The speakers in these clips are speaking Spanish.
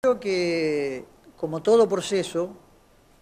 Creo que, como todo proceso,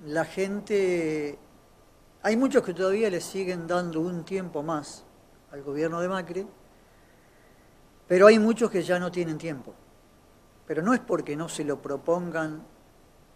la gente, hay muchos que todavía le siguen dando un tiempo más al gobierno de Macri, pero hay muchos que ya no tienen tiempo. Pero no es porque no se lo propongan,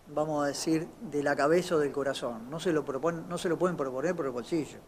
vamos a decir, de la cabeza o del corazón, no se lo, proponen, no se lo pueden proponer por el bolsillo,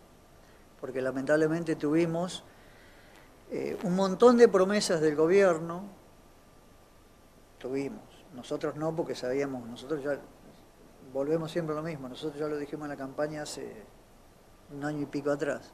porque lamentablemente tuvimos eh, un montón de promesas del gobierno, tuvimos, nosotros no porque sabíamos, nosotros ya volvemos siempre a lo mismo, nosotros ya lo dijimos en la campaña hace un año y pico atrás,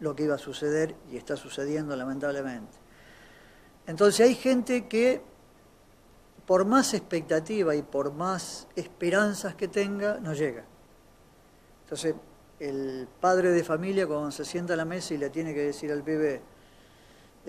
lo que iba a suceder y está sucediendo lamentablemente. Entonces hay gente que por más expectativa y por más esperanzas que tenga, no llega. Entonces el padre de familia cuando se sienta a la mesa y le tiene que decir al pibe,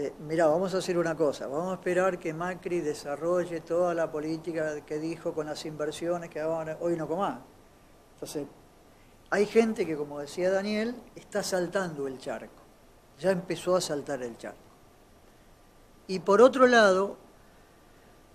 eh, mira, vamos a hacer una cosa, vamos a esperar que Macri desarrolle toda la política que dijo con las inversiones que ahora, hoy no coma. Entonces, hay gente que, como decía Daniel, está saltando el charco, ya empezó a saltar el charco. Y por otro lado,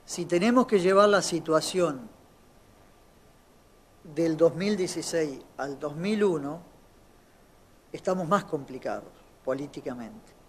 si tenemos que llevar la situación del 2016 al 2001, estamos más complicados políticamente.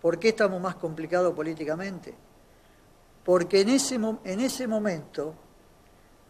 ¿Por qué estamos más complicados políticamente? Porque en ese, en ese momento,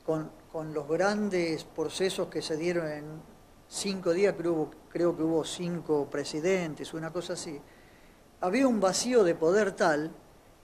con, los grandes procesos que se dieron en cinco días, creo, creo que hubo cinco presidentes, una cosa así, había un vacío de poder tal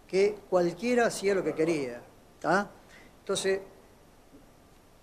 que cualquiera hacía lo que quería. Entonces,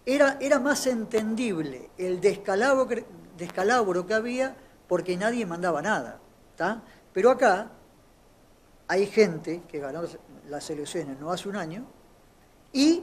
era, era, más entendible el descalabro, descalabro que había porque nadie mandaba nada. Pero acá hay gente que ganó las elecciones no hace un año y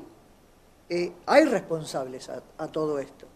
eh, hay responsables a, todo esto.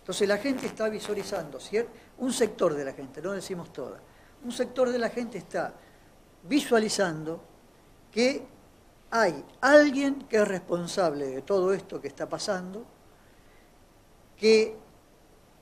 Entonces la gente está visualizando, un sector de la gente, no decimos toda, un sector de la gente está visualizando que hay alguien que es responsable de todo esto que está pasando, que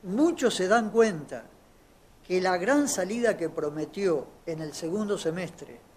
muchos se dan cuenta que la gran salida que prometió en el segundo semestre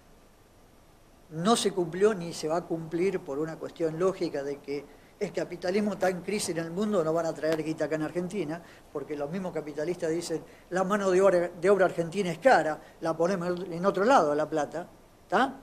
no se cumplió ni se va a cumplir por una cuestión lógica de que el capitalismo está en crisis en el mundo, no van a traer guita acá en Argentina, porque los mismos capitalistas dicen, la mano de obra, de obra argentina es cara, la ponemos en otro lado, la plata, ¿está?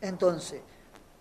Entonces,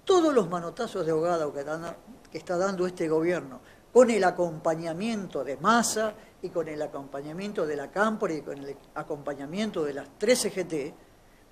todos los manotazos de ahogado que, está dando este gobierno, con el acompañamiento de Massa y con el acompañamiento de la Cámpora y con el acompañamiento de las tres CGT,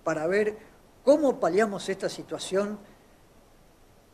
para ver cómo paliamos esta situación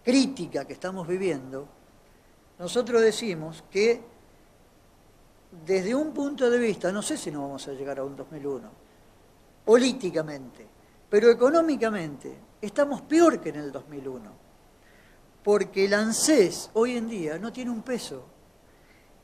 crítica que estamos viviendo, nosotros decimos que desde un punto de vista, no sé si no vamos a llegar a un 2001, políticamente, pero económicamente estamos peor que en el 2001, porque el ANSES hoy en día no tiene un peso.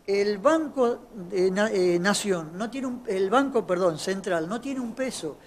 El Banco eh, Nación, no tiene un, el Banco, perdón, Central, no tiene un peso.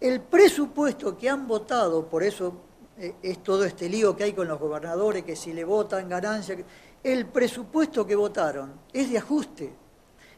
El presupuesto que han votado, por eso eh, es todo este lío que hay con los gobernadores, que si le votan ganancia, el presupuesto que votaron es de ajuste.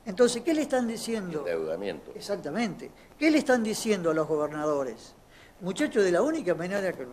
Entonces, ¿qué le están diciendo? Endeudamiento. Exactamente. ¿Qué le están diciendo a los gobernadores? Muchachos, de la única manera que,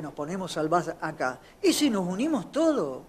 nos, ponemos al base acá, y si nos unimos todos.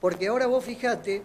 Porque ahora vos fijate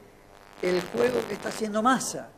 el juego que está haciendo Massa.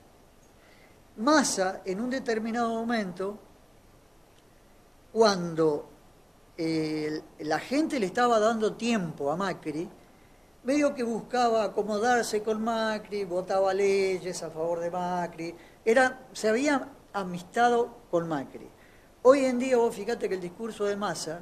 Massa, en un determinado momento, cuando eh, la gente le estaba dando tiempo a Macri, medio que buscaba acomodarse con Macri, votaba leyes a favor de Macri, era, se había amistado con Macri. Hoy en día vos fíjate que el discurso de Massa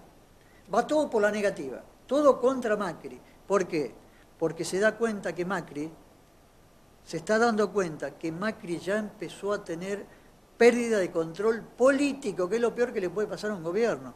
va todo por la negativa, todo contra Macri. ¿Por qué? Porque se da cuenta que Macri, se está dando cuenta que Macri ya empezó a tener pérdida de control político, que es lo peor que le puede pasar a un gobierno.